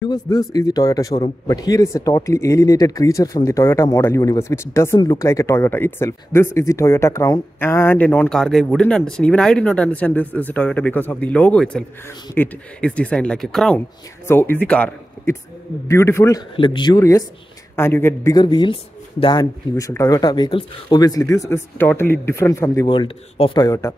Viewers, this is the Toyota showroom, but here is a totally alienated creature from the Toyota model universe, which doesn't look like a Toyota itself. This is the Toyota Crown, and a non-car guy wouldn't understand. Even I did not understand this is a Toyota because of the logo itself. It is designed like a crown. So is the car. It's beautiful, luxurious, and you get bigger wheels than usual Toyota vehicles. Obviously, this is totally different from the world of Toyota.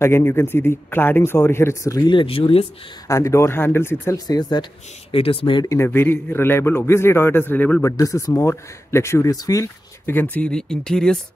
Again, you can see the claddings over here. It's really luxurious, and the door handles itself says that it is made in a very reliable. Obviously, Toyota is reliable, but this is more luxurious feel. You can see the interiors,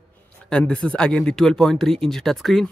and this is again the 12.3 inch touchscreen,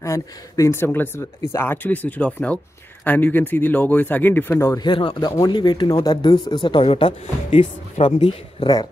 and the clutch is actually switched off now. And you can see the logo is again different over here. The only way to know that this is a toyota is from the rear.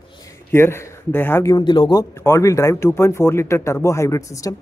Here they have given the logo all-wheel drive 2.4 liter turbo hybrid system.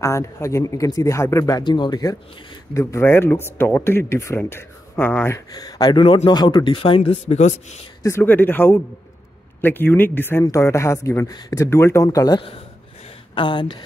And again you can see the hybrid badging over here. The rear looks totally different. Uh, i do not know how to define this because just look at it how like unique design toyota has given. It's a dual tone color. And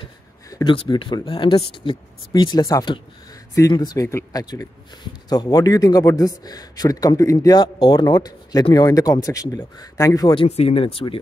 it looks beautiful. I'm just like speechless after seeing this vehicle actually. So what do you think about this? Should it come to india or not? Let me know in the comment section below. Thank you for watching. See you in the next video